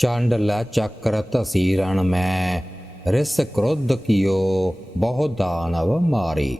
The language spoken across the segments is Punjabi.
ਚੰਡ ਲੈ ਚੱਕਰ ਧਸੀ ਰਣ ਮੈਂ, ਰਿਸ ਕ੍ਰੋਧ ਕੀਓ, ਬਹੁ ਦਾਨਵ ਮਾਰੇ।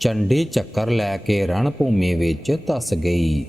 ਚੰਡੀ ਚੱਕਰ ਲੈ ਕੇ ਰਣ ਭੂਮੀ ਵਿੱਚ ਧਸ ਗਈ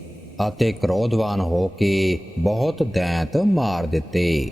ਅਤੇ ਕ੍ਰੋਧਵਾਨ ਹੋ ਕੇ ਬਹੁਤ ਦੈਂਤ ਮਾਰ ਦਿੱਤੇ।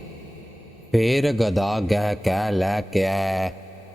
ਫੇਰ ਗਦਾ ਗਹਿ ਕਹਿ ਲੈ ਕੇ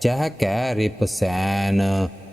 ਚਹਿ ਕਹਿ ਰਿਪ ਸੈਨ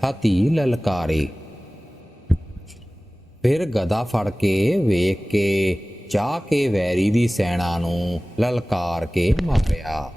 ਹਤੀ ਲਲਕਾਰੇ। ਫਿਰ ਗਦਾ ਫੜ ਕੇ ਵੇਖ ਕੇ ਚਾਹ ਕੇ ਵੈਰੀ ਦੀ ਸੈਣਾ ਨੂੰ ਲਲਕਾਰ ਕੇ ਮਾਰਿਆ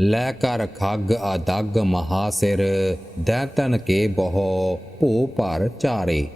ਲੈ ਕਰ ਖੱਗ ਅਦਗ ਮਹਾਸਿਰ ਦੈਤਨ ਕੇ ਬਹੁ ਭੂ ਭਰ ਚਾਰੇ।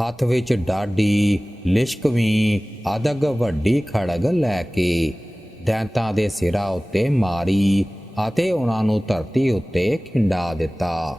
ਹੱਥ ਵਿੱਚ ਡਾਡੀ ਲਿਸ਼ਕਵੀਂ ਅਦਗ ਵੱਡੀ ਖੜਗ ਲੈ ਕੇ, ਦੈਂਤਾਂ ਦੇ ਸਿਰਾਂ ਉੱਤੇ ਮਾਰੀ ਅਤੇ ਉਹਨਾਂ ਨੂੰ ਧਰਤੀ ਉੱਤੇ ਖਿੰਡਾ ਦਿੱਤਾ।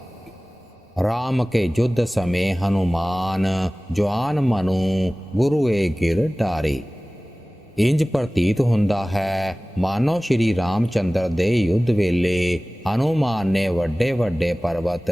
ਰਾਮ ਕੇ ਜੁੱਧ ਸਮੇਂ ਹਨੂਮਾਨ, ਜਵਾਨ ਮਨੂ ਗੁਰੂ ਏ ਗਿਰ ਡਾਰੇ। ਇੰਜ ਪ੍ਰਤੀਤ ਹੁੰਦਾ ਹੈ, ਮਾਨੋ ਸ਼੍ਰੀ ਰਾਮਚੰਦਰ ਦੇ ਯੁੱਧ ਵੇਲੇ ਹਨੂਮਾਨ ਨੇ ਵੱਡੇ ਵੱਡੇ ਪਰਬਤ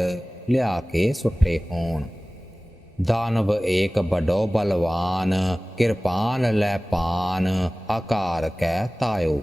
ਲਿਆ ਕੇ ਸੁੱਟੇ ਹੋਣ। ਦਾਨਵ ਏਕ ਬਡੋ ਬਲਵਾਨ, ਕਿਰਪਾਨ ਲੈ ਪਾਨ, ਆਕਾਰ ਕੈ ਤਾਇਓ।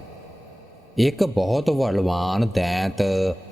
ਇੱਕ ਬਹੁਤ ਬਲਵਾਨ ਦੈਂਤ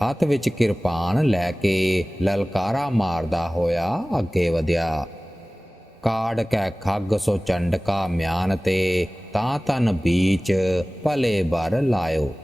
ਹੱਥ ਵਿੱਚ ਕਿਰਪਾਨ ਲੈ ਕੇ ਲਲਕਾਰਾ ਮਾਰਦਾ ਹੋਇਆ ਅੱਗੇ ਵਧਿਆ। ਕਾੜ ਕੈ ਖੱਗ ਸੋ ਚੰਡਕਾ ਮਿਆਨ ਤੇ ਤਾਂ ਤਨ ਬੀਚ ਭਲੇ ਬਰ ਲਾਇਓ।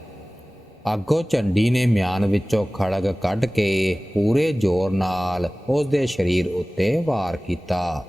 ਅੱਗੋਂ ਚੰਡੀ ਨੇ ਮਿਆਨ ਵਿੱਚੋਂ ਖੜਗ ਕੱਢ ਕੇ ਪੂਰੇ ਜ਼ੋਰ ਨਾਲ ਉਸ ਦੇ ਸਰੀਰ ਉੱਤੇ ਵਾਰ ਕੀਤਾ।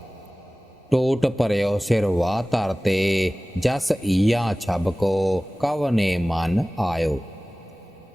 ਟੋਟ ਭਰਿਓ ਸਿਰ ਵਾ ਧਰਤੇ ਜਸ ਈਆ ਛਬ ਕੋ, ਕਵਨੇ ਮਨ ਆਇਓ।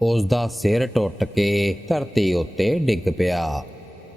ਉਸ ਦਾ ਸਿਰ ਟੁੱਟ ਕੇ ਧਰਤੀ ਉੱਤੇ ਡਿੱਗ ਪਿਆ।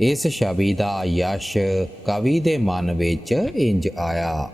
ਇਸ ਛਵੀ ਦਾ ਯਸ਼ ਕਵੀ ਦੇ ਮਨ ਵਿੱਚ ਇੰਜ ਆਇਆ।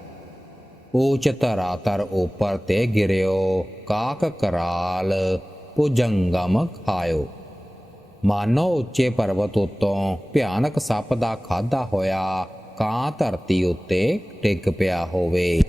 ਊਚ ਧਰਾਤਰ ਉਪਰ ਤੇ ਗਿਰਿਓ, ਕਾਕ ਕਰਾਲ ਭੁਜੰਗਮ ਖਾਇਓ। ਮਾਨੋ ਉੱਚੇ ਪਰਬਤ ਉਤੋਂ ਭਿਆਨਕ ਸੱਪ ਦਾ ਖਾਦਾ ਹੋਇਆ ਕਾਂ ਧਰਤੀ ਉੱਤੇ ਡਿੱਗ ਪਿਆ ਹੋਵੇ।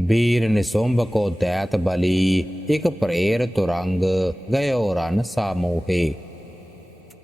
ਵੀਰ ਨਿਸੁੰਭ ਕੋ ਦੈਤ ਬਲੀ, ਇਕ ਪ੍ਰੇਰ ਤੁਰੰਗ ਗਇਓ ਰਨ ਸਾਮੂਹੇ।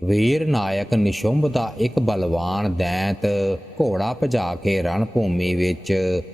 ਵੀਰ ਨਾਇਕ ਨਿਸ਼ੁੰਭ ਦਾ ਇੱਕ ਬਲਵਾਨ ਦੈਂਤ ਘੋੜਾ ਭਜਾ ਕੇ ਰਣ ਭੂਮੀ ਵਿੱਚ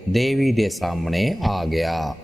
ਦੇਵੀ ਦੇ ਸਾਹਮਣੇ ਆ ਗਿਆ।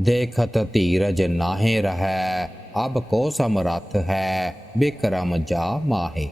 ਦੇਖਤ ਧੀਰਜ ਨਾਹੇ ਰਹੈ, ਅਬ ਕੋ ਸਮਰੱਥ ਹੈ, ਬਿਕਰਮ ਜਾ ਮਾਹੇ।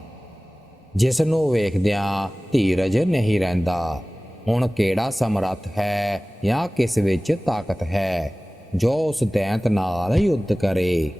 ਜਿਸ ਨੂੰ ਵੇਖਦਿਆਂ ਧੀਰਜ ਨਹੀਂ ਰਹਿੰਦਾ। ਹੁਣ ਕਿਹੜਾ ਸਮਰੱਥ ਹੈ ਜਾਂ ਕਿਸ ਵਿੱਚ ਤਾਕਤ ਹੈ? ਜੋ ਉਸ ਦੈਂਤ ਨਾਲ ਯੁੱਧ ਕਰੇ।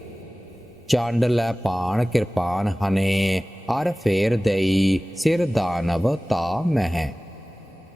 ਚੰਡ ਲੈ ਪਾਣ ਕਿਰਪਾਨ ਹਨੇ, ਅਰ ਫੇਰ ਦੇਈ ਸਿਰ ਦਾਨਵ ਤਾ ਮਹਿ।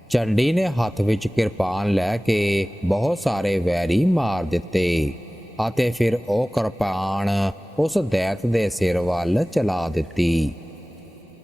ਚੰਡੀ ਨੇ ਹੱਥ ਵਿੱਚ ਕਿਰਪਾਨ ਲੈ ਕੇ ਬਹੁਤ ਸਾਰੇ ਵੈਰੀ ਮਾਰ ਦਿੱਤੇ ਅਤੇ ਫਿਰ ਉਹ ਕਿਰਪਾਨ ਉਸ ਦੈਤ ਦੇ ਸਿਰ ਵੱਲ ਚਲਾ ਦਿੱਤੀ।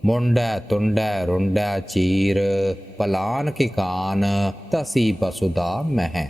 ਮੁੰਡੈ ਤੁੰਡੈ ਰੁੰਡਾ ਚੀਰ, ਪਲਾਨ ਕੀ ਕਾਨ, ਤਸੀ ਬਸੁਦਾ ਮਹਿ।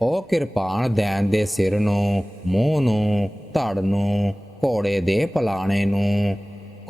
ਉਹ ਕਿਰਪਾਨ ਦੈਨ ਦੇ ਸਿਰ ਨੂੰ, ਮੂੰਹ ਨੂੰ, ਧੜ ਨੂੰ, ਘੋੜੇ ਦੇ ਪਲਾਣੇ ਨੂੰ,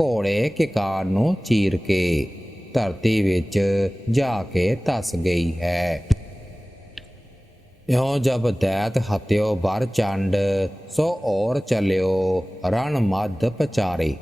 ਘੋੜੇ ਕਿਕਾਰ ਨੂੰ ਚੀਰ ਕੇ, ਧਰਤੀ ਵਿੱਚ ਜਾ ਕੇ ਤਸ ਗਈ ਹੈ। ਇਉਂ ਜਬ ਦੈਤ ਹਤਿਓ ਬਰ ਚੰਡ, ਸੋ ਔਰ ਚਲਿਓ, ਰਣ ਮੱਧ ਪਚਾਰੇ।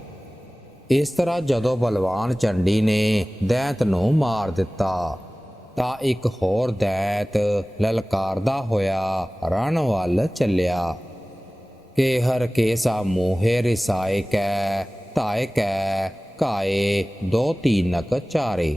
ਇਸ ਤਰ੍ਹਾਂ ਜਦੋਂ ਬਲਵਾਨ ਚੰਡੀ ਨੇ ਦੈਂਤ ਨੂੰ ਮਾਰ ਦਿੱਤਾ, ਤਾਂ ਇੱਕ ਹੋਰ ਦੈਂਤ ਲਲਕਾਰਦਾ ਹੋਇਆ ਰਣ ਵੱਲ ਚੱਲਿਆ। ਕੇ ਹਰ ਕੇਸਾ ਮੋਹੇ ਰਿਸਾਏ ਕੈ ਧਾਇ ਕੈ ਕਾਏ ਦੋ ਤੀਨਕ ਚਾਰੇ।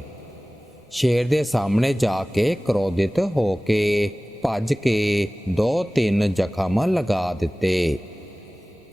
ਸ਼ੇਰ ਦੇ ਸਾਹਮਣੇ ਜਾ ਕੇ ਕ੍ਰੋਧਿਤ ਹੋ ਕੇ ਭੱਜ ਕੇ ਦੋ ਤਿੰਨ ਜ਼ਖਮ ਲਗਾ ਦਿੱਤੇ।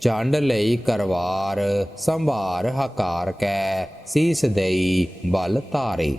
ਚੰਡ ਲਈ ਕਰਵਾਰ, ਸੰਭਾਰ ਹਕਾਰ ਕੈ, ਸੀਸ ਦੇਈ ਬਲ ਧਾਰੇ।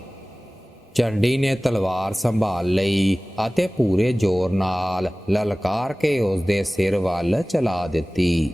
ਚੰਡੀ ਨੇ ਤਲਵਾਰ ਸੰਭਾਲ ਲਈ ਅਤੇ ਪੂਰੇ ਜ਼ੋਰ ਨਾਲ ਲਲਕਾਰ ਕੇ ਉਸ ਦੇ ਸਿਰ ਵੱਲ ਚਲਾ ਦਿੱਤੀ।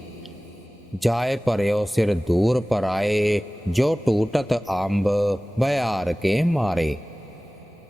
ਜਾਏ ਪਰਿਓ ਸਿਰ ਦੂਰ ਪਰਾਏ, ਜੋ ਟੂਟਤ ਅੰਬ ਬਿਆਰ ਕੇ ਮਾਰੇ।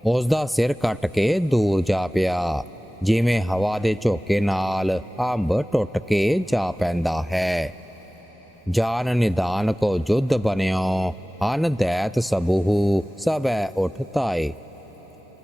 ਉਸ ਦਾ ਸਿਰ ਕੱਟ ਕੇ ਦੂਰ ਜਾ ਪਿਆ। ਜਿਵੇਂ ਹਵਾ ਦੇ ਝੋਕੇ ਨਾਲ ਅੰਬ ਟੁੱਟ ਕੇ ਜਾ ਪੈਂਦਾ ਹੈ। ਜਾਨ ਨਿਦਾਨ ਕੋ ਜੁਧ ਬਨਿਓ ਅਨ ਦੈਤ ਸਬੂਹੂ, ਸਭੈ ਉਠ ਤਾਏ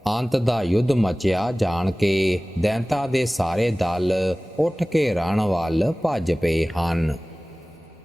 ਅੰਤ ਦਾ ਯੁੱਧ ਮਚਿਆ ਜਾਣ ਕੇ ਦੈਂਤਾ ਦੇ ਸਾਰੇ ਦਲ ਉੱਠ ਕੇ ਰਣ ਵੱਲ ਭੱਜ ਪਏ ਹਨ।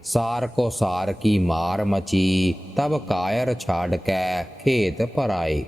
ਸਾਰ ਕੋ ਸਾਰ ਕੀ ਮਾਰ ਮਚੀ, ਤਬ ਕਾਇਰ ਛਾੜ ਕੇ ਖੇਤ ਪਰਾਏ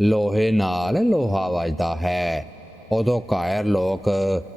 ਲੋਹੇ ਨਾਲ ਲੋਹਾ ਵੱਜਦਾ ਹੈ। ਉਦੋਂ ਕਾਇਰ ਲੋਕ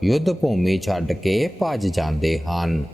ਯੁੱਧ ਭੂਮੀ ਛੱਡ ਕੇ ਭੱਜ ਜਾਂਦੇ ਹਨ।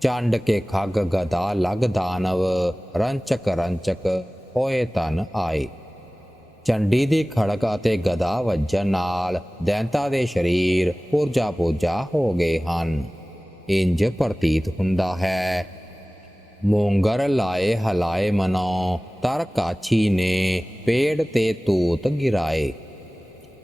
ਚੰਡ ਕੇ ਖੱਗ ਗਦਾ ਲਗ ਦਾਨਵ, ਰੰਚਕ ਰੰਚਕ ਹੋਏ ਤਨ ਆਏ। ਚੰਡੀ ਦੀ ਖੜਕ ਅਤੇ ਗਦਾ ਵੱਜਣ ਨਾਲ ਦੈਂਤਾ ਦੇ ਸਰੀਰ ਪੁਰਜਾ ਪੂਜਾ ਹੋ ਗਏ ਹਨ। ਇੰਜ ਪ੍ਰਤੀਤ ਹੁੰਦਾ ਹੈ ਮੋਂਗਰ ਲਾਏ ਹਲਾਏ ਮਨੋ, ਤਰ ਕਾਛੀ ਨੇ ਪੇੜ ਤੇ ਤੂਤ ਗਿਰਾਏ।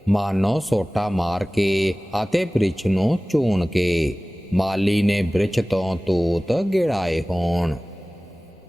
ਮਾਨੋ ਸੋਟਾ ਮਾਰ ਕੇ ਅਤੇ ਬ੍ਰਿਛ ਨੂੰ ਚੂਣ ਕੇ ਮਾਲੀ ਨੇ ਬ੍ਰਿਛ ਤੋਂ ਤੂਤ ਗਿਰਾਏ ਹੋਣ।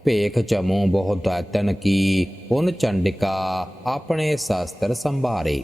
ਭੇਖ ਚਮੂ ਬਹੁ ਦਾਤਨ ਕੀ, ਉਨ ਚੰਡਿਕਾ ਆਪਣੇ ਸ਼ਸਤਰ ਸੰਭਾਰੇ।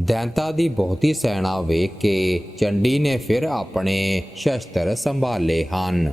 ਦੈਂਤਾ ਦੀ ਬਹੁਤੀ ਸੈਨਾ ਵੇਖ ਕੇ ਚੰਡੀ ਨੇ ਫਿਰ ਆਪਣੇ ਸ਼ਸਤਰ ਸੰਭਾਲੇ ਹਨ।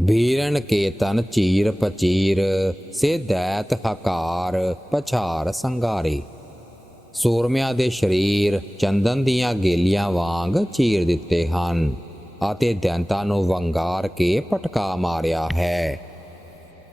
ਵੀਰਨ ਕੇ ਤਨ ਚੀਰ ਪਚੀਰ ਸੇ ਦੈਤ ਹਕਾਰ ਪਛਾਰ ਸੰਗਾਰੇ। ਸੂਰਮਿਆਂ ਦੇ ਸਰੀਰ ਚੰਦਨ ਦੀਆਂ ਗੇਲੀਆਂ ਵਾਂਗ ਚੀਰ ਦਿੱਤੇ ਹਨ ਅਤੇ ਦੈਂਤਾਂ ਨੂੰ ਵੰਗਾਰ ਕੇ ਪਟਕਾ ਮਾਰਿਆ ਹੈ।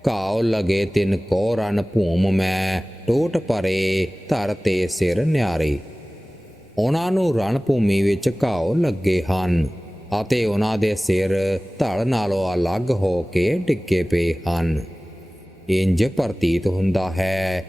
ਘਾਉ ਲਗੇ ਤਿੰਨ ਕੋ ਰਨ ਭੂਮ ਮੈਂ, ਟੋਟ ਪਰੇ ਧਰ ਤੇ ਸਿਰ ਨਿਆਰੇ। ਉਹਨਾਂ ਨੂੰ ਰਣ ਭੂਮੀ ਵਿੱਚ ਘਾਉ ਲੱਗੇ ਹਨ। ਅਤੇ ਉਹਨਾਂ ਦੇ ਸਿਰ ਧੜ ਨਾਲੋਂ ਅਲੱਗ ਹੋ ਕੇ ਡਿੱਗੇ ਪਏ ਹਨ। ਇੰਜ ਪ੍ਰਤੀਤ ਹੁੰਦਾ ਹੈ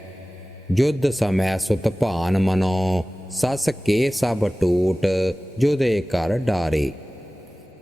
ਯੁੱਧ ਸਮੈ ਸੁਤ ਭਾਨ ਮਨੋ, ਸਸ ਕੇ ਸਭ ਟੂਟ, ਜੁਦੇ ਕਰ ਡਾਰੇ।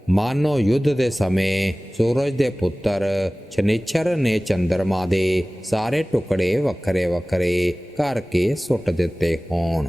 ਮਾਨੋ ਯੁੱਧ ਦੇ ਸਮੇਂ ਸੂਰਜ ਦੇ ਪੁੱਤਰ ਸ਼ਨੀਚਰ ਨੇ ਚੰਦਰਮਾ ਦੇ ਸਾਰੇ ਟੁਕੜੇ ਵੱਖਰੇ ਵੱਖਰੇ ਕਰਕੇ ਸੁੱਟ ਦਿੱਤੇ ਹੋਣ।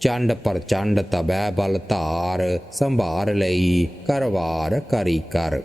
ਚੰਡ ਪ੍ਰਚੰਡ ਤਬੈ ਬਲ ਧਾਰ, ਸੰਭਾਰ ਲਈ ਕਰਵਾਰ ਕਰੀ ਕਰ।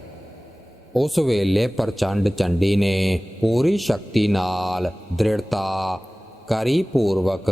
ਉਸ ਵੇਲੇ ਪ੍ਰਚੰਡ ਚੰਡੀ ਨੇ ਪੂਰੀ ਸ਼ਕਤੀ ਨਾਲ ਦ੍ਰਿੜਤਾ ਕਰੀ ਪੂਰਵਕ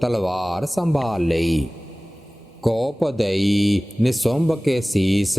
ਤਲਵਾਰ ਸੰਭਾਲ ਲਈ। ਕੋਪ ਦਈ ਨਿਸੁੰਭ ਕੇ ਸੀਸ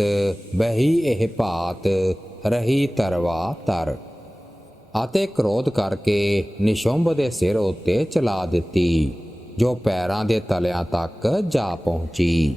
ਬਹੀ ਇਹ ਭਾਤ ਰਹੀ ਤਰਵਾ ਤਰ। ਅਤੇ ਕ੍ਰੋਧ ਕਰਕੇ ਨਿਸ਼ੁੰਭ ਦੇ ਸਿਰ ਉੱਤੇ ਚਲਾ ਦਿੱਤੀ। ਜੋ ਪੈਰਾਂ ਦੇ ਤਲਿਆਂ ਤੱਕ ਜਾ ਪਹੁੰਚੀ।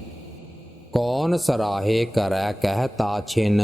ਕੌਣ ਸਰਾਹੇ ਕਰੈ ਕਹਿ ਤਾ ਛਿਨ,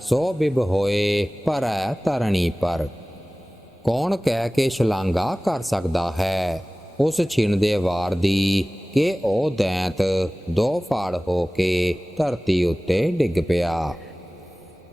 ਸੋ ਬਿਬ ਹੋਏ ਪਰੈ ਤਰਣੀ ਪਰ। ਕੌਣ ਕਹਿ ਕੇ ਛਲਾਂਗਾ ਕਰ ਸਕਦਾ ਹੈ? ਉਸ ਛਿਨ ਦੇ ਵਾਰ ਦੀ ਕਿ ਉਹ ਦੈਂਤ ਦੋ ਫਾੜ ਹੋ ਕੇ ਧਰਤੀ ਉੱਤੇ ਡਿੱਗ ਪਿਆ।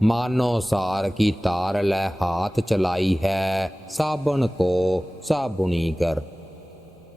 ਮਾਨੋ ਸਾਰ ਕੀ ਤਾਰ ਲੈ ਹਾਥ ਚਲਾਈ ਹੈ, ਸਾਬਣ ਕੋ ਸਾਬੁਣੀ ਕਰ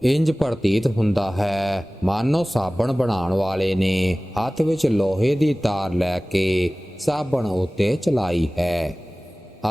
ਇੰਜ ਪ੍ਰਤੀਤ ਹੁੰਦਾ ਹੈ, ਮਾਨੋ ਸਾਬਣ ਬਣਾਉਣ ਵਾਲੇ ਨੇ ਹੱਥ ਵਿੱਚ ਲੋਹੇ ਦੀ ਤਾਰ ਲੈ ਕੇ ਸਾਬਣ ਉੱਤੇ ਚਲਾਈ ਹੈ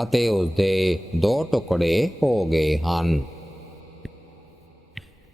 ਅਤੇ ਉਸਦੇ ਦੋ ਟੁਕੜੇ ਹੋ ਗਏ ਹਨ।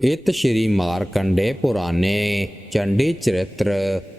ਇਤ ਸ਼੍ਰੀ ਮਾਰਕੰਡੇ ਪੁਰਾਣੇ ਚੰਡੀ ਚਰਿਤ੍ਰ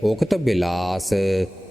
ਉਕਤ ਬਿਲਾਸ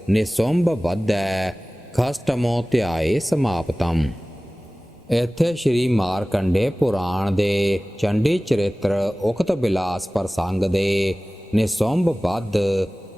ਨਿਸੁੰਭ ਵਧੈ ਖਸਟਮੋ ਧਿਆਏ ਸਮਾਪਤਮ ਇੱਥੇ ਸ਼੍ਰੀ ਮਾਰਕੰਡੇ ਪੁਰਾਣ ਦੇ ਚੰਡੀ ਚਰਿਤ੍ਰ ਉਕਤ ਬਿਲਾਸ ਪ੍ਰਸੰਗ ਦੇ ਨਿਸੁੰਭ ਵੱਧ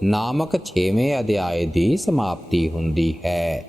ਨਾਮਕ 6ਵੇਂ ਅਧਿਆਏ ਦੀ ਸਮਾਪਤੀ ਹੁੰਦੀ ਹੈ।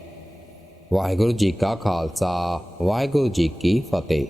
ਵਾਹਿਗੁਰੂ ਜੀ ਕਾ ਖਾਲਸਾ, ਵਾਹਿਗੁਰੂ ਜੀ ਕੀ ਫਤਿਹ।